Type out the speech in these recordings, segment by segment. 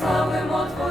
прославимо Твою.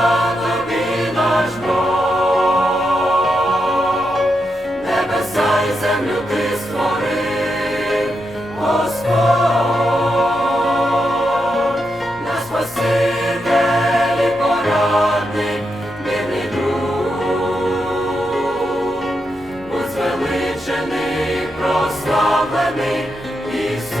Ісус,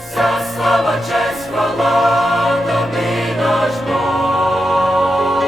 вся слава честь хвала, наш Бог,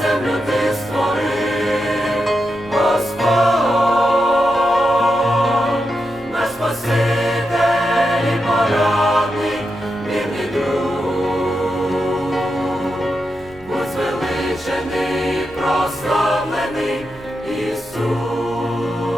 землю ти створив, Господь, наш Спаситель і порадник, вірний друг, будь звеличений, просто. Ісус.